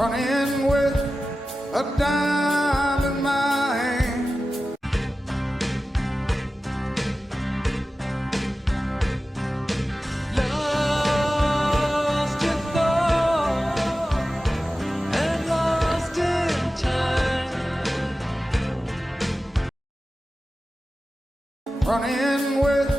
running with a dime in my hand. Lost in thought and lost in time. running with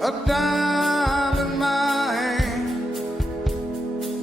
a dime in my hand.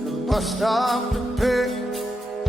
The bus stop to pick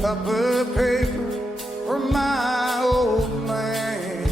a paper for my old man.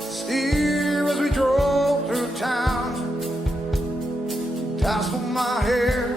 Steer as we drove through town, tassel my hair,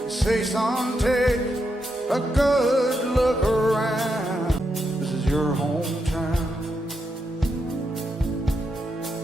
and say, son, take a good look around. This is your hometown.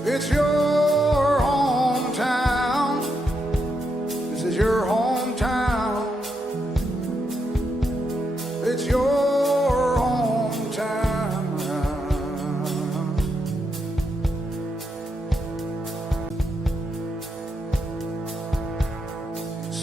It's your hometown. This is your hometown.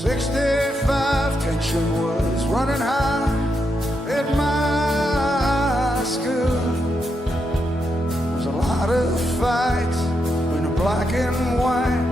65 tension was running high at my school. There was a lot of fights in the black and white.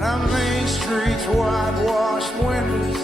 Now main streets whitewashed windows,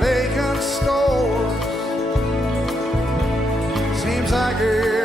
vacant stores. Seems like it.